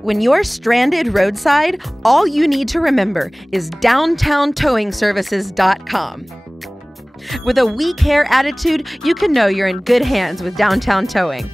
When you're stranded roadside, all you need to remember is downtowntowingservices.com. With a we care attitude, you can know you're in good hands with Downtown Towing.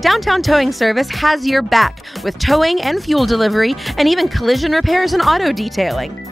Downtown Towing Service has your back with towing and fuel delivery, and even collision repairs and auto detailing.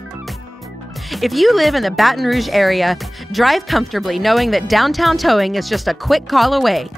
If you live in the Baton Rouge area, drive comfortably knowing that Downtown Towing is just a quick call away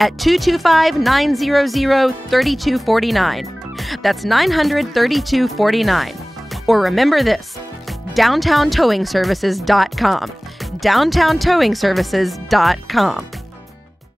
at 225 900 3249. That's 93249. Or remember this downtowntowingservices.com. Downtowntowingservices.com.